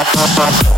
Ha ha ha.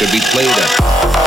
This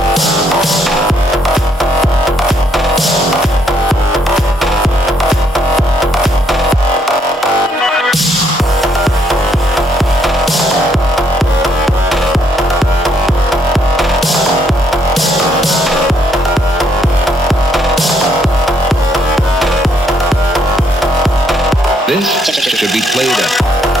should be played at